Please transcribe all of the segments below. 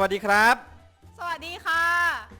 วัสดีครับ สวัสดีค่ะ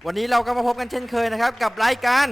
วันนี้เราก็มาพบกันเช่นเคยนะครับ กับรายการ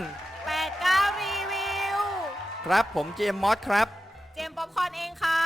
89รีวิว ครับผมเจมส์มอสครับ เจมส์ป๊อปคอร์นเองค่ะ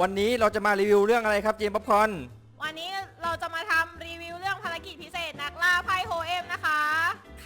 วันนี้เราจะมารีวิวเรื่องอะไรครับเจมส์ป๊อปคอร์นวันนี้เราจะมาทำรีวิวเรื่องภารกิจพิเศษนักล่าไพ่โฮเอ็มนะคะ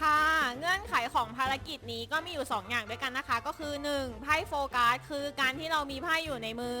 ค่ะ เงื่อนไขของภารกิจนี้ก็มีอยู่ 2 อย่างด้วยกันนะคะ ก็คือ 1. ไพ่โฟกัสคือการที่เรามีไพ่อยู่ในมือ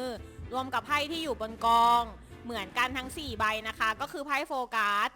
รวมกับไพ่ที่อยู่บนกอง เหมือนกันทั้ง 4 ใบนะคะ ก็คือไพ่โฟกัส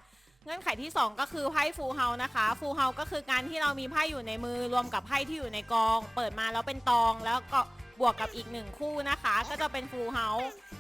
เงื่อนไขที่ 2 ก็คือไพ่ฟูลเฮานะคะ ฟูลเฮาก็คือการที่เรามีไพ่อยู่ในมือรวมกับไพ่ที่อยู่ในกอง เปิดมาแล้วเป็นตองแล้วก็บวกกับอีกหนึ่งคู่นะคะ ก็จะเป็นฟูลเฮา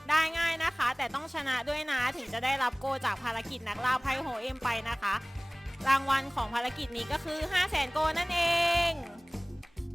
ได้ง่ายนะคะ แต่ต้องชนะด้วยนะถึงจะได้รับโกจากภารกิจนักล่าไพ่โฮเอ็มไปนะคะ รางวัลของภารกิจนี้ก็คือ5 0 0แสนโกนั่นเอง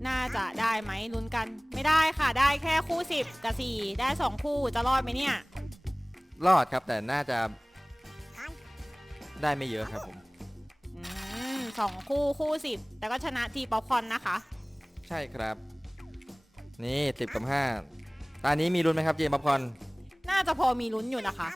น่าจะได้ไหมลุ้นกัน ไม่ได้ค่ะได้แค่คู่ 10 กับ 4 ได้ 2 คู่จะรอดไหมเนี่ย รอดครับแต่น่าจะได้ไม่เยอะครับผม อืมสองคู่คู่สิบแต่ก็ชนะทีป๊อปคอร์นนะคะ ใช่ครับ นี่สิบกับห้าตอนนี้มีลุ้นไหมครับเจมส์ป๊อปคอร์นน่าจะพอมีลุ้นอยู่นะคะ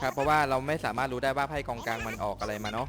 ครับ เพราะว่าเราไม่สามารถรู้ได้ว่าไพ่กองกลางมันออกอะไรมาเนาะ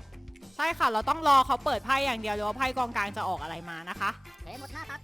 ใช่ค่ะ เราต้องรอเขาเปิดไพ่อย่างเดียวหรือว่าไพ่กองกลางจะออกอะไรมานะคะ เทหมดหน้าตัก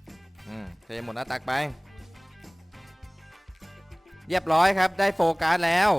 อืมเทหมดหน้าตักไป เรียบร้อยครับ ได้โฟกัสแล้ว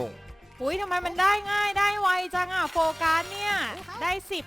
อุ้ยทำไมมันได้ง่ายได้ไวจังอะโฟกัสเนี่ย ได้สิบ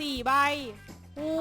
สี่ใบโอ้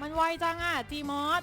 มันไวจังอะจีมอส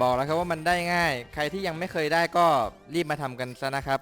บอกแล้วครับว่ามันได้ง่าย ใครที่ยังไม่เคยได้ก็รีบมาทำกันซะนะครับ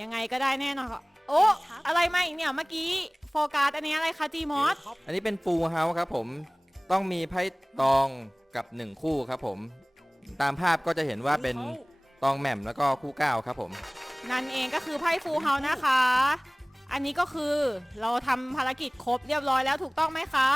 ยังไงก็ได้แน่นอนค่ะโอ้อะไรมาอีกเนี่ยเมื่อกี้โฟกัสอันนี้อะไรคะจีมอสอันนี้เป็นฟูลเฮาส์ครับผมต้องมีไพ่ตองกับ 1 คู่ครับผม ตามภาพก็จะเห็นว่าเป็น ตองแหม่มแล้วก็คู่เก้าครับผม นั่นเองก็คือไพ่ฟูลเฮานะคะ อันนี้ก็คือเราทำภารกิจครบเรียบร้อยแล้วถูกต้องไหมคะ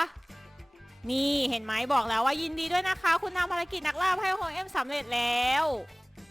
นี่เห็นไหมบอกแล้วว่ายินดีด้วยนะคะ คุณทำภารกิจนักล่าไพ่โฮเอ็มสำเร็จแล้ว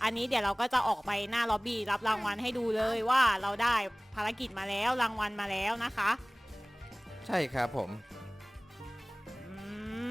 อันนี้เดี๋ยวเราก็จะออกไปหน้าล็อบบี้รับรางวัลให้ดูเลยว่าเราได้ภารกิจมาแล้วรางวัลมาแล้วนะคะ ใช่ครับผม อื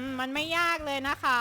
มมันไม่ยากเลยนะคะ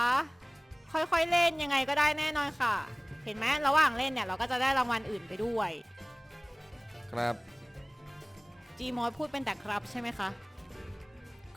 ค่อยๆเล่นยังไงก็ได้แน่นอนค่ะ เห็นไหมระหว่างเล่นเนี่ยเราก็จะได้รางวัลอื่นไปด้วยครับจีมอสพูดเป็นแต่ครับใช่ไหมคะ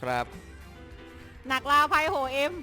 ครับนักล่าไพ่โฮเอ็ม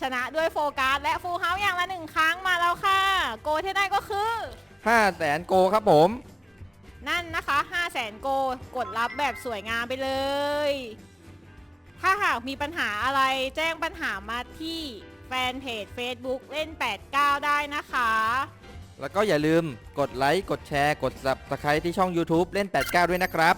ชนะด้วยโฟกัสและฟูลเฮาส์อย่างละหนึ่งครั้งมาแล้วค่ะ โกที่ได้ก็คือ5แสนโกครับผม นั่นนะคะ5 0 0แสนโกกดรับแบบสวยงามไปเลย ถ้าหากมีปัญหาอะไรแจ้งปัญหามาที่ แฟนเพจ Facebook เล่น 89 ได้นะคะ แล้วก็อย่าลืมกดไลค์ กดแชร์ กด subscribe ที่ช่อง YouTube เล่น 89 ด้วยนะครับ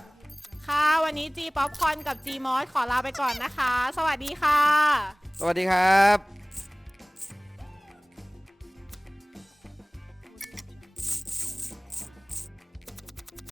ค่ะ วันนี้ G Popcorn กับ G Mod ขอลาไปก่อนนะคะ สวัสดีค่ะ สวัสดีครับ